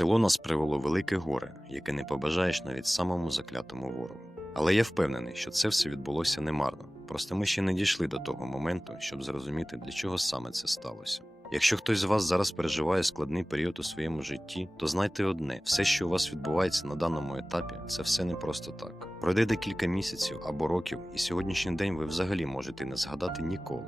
село нас привело велике горе, яке не побажаєш навіть самому заклятому ворогу. Але я впевнений, що це все відбулося немарно. Просто ми ще не дійшли до того моменту, щоб зрозуміти, для чого саме це сталося. Якщо хтось з вас зараз переживає складний період у своєму житті, то знайте одне: все, що у вас відбувається на даному етапі, це все не просто так. Пройде декілька місяців або років, і сьогоднішній день ви взагалі можете не згадати ніколи,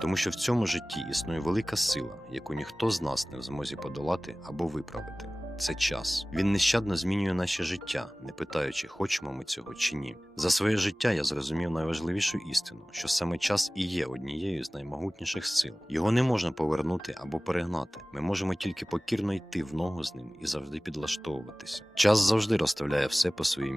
тому що в цьому житті існує велика сила, яку ніхто з нас не в змозі подолати або виправити. Це час. Він нещадно змінює наше життя, не питаючи, хочемо ми цього чи ні. За своє життя я зрозумів найважливішу істину, що саме час і є однією з наймогутніших сил. Його не можна повернути або перегнати. Ми можемо тільки покірно йти в ногу з ним і завжди підлаштовуватися. Час завжди розставляє все по своїм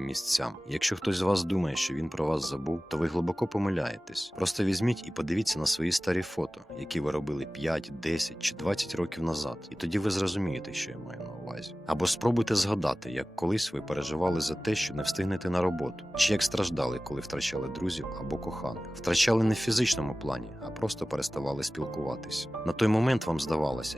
місцям. Якщо хтось з вас думає, що він про вас забув, то ви глибоко помиляєтесь. Просто візьміть і подивіться на свої старі фото, які ви робили 5, 10 чи 20 років назад, і тоді ви зрозумієте, що я маю на увазі. Або спробуйте згадати, як колись ви переживали за те, що не встигнете на роботу, чи як страждали, коли втрачали друзів або коханих. Втрачали не в фізичному плані, а просто переставали спілкуватися. На той момент вам здавалося,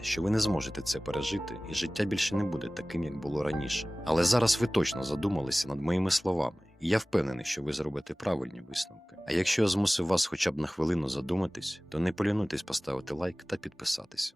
що ви не зможете це пережити, і життя більше не буде таким, як було раніше. Але зараз ви точно задумалися над моїми словами. І я впевнений, що ви зробите правильні висновки. А якщо я змусив вас хоча б на хвилину задуматись, то не полінуйтесь поставити лайк та підписатись.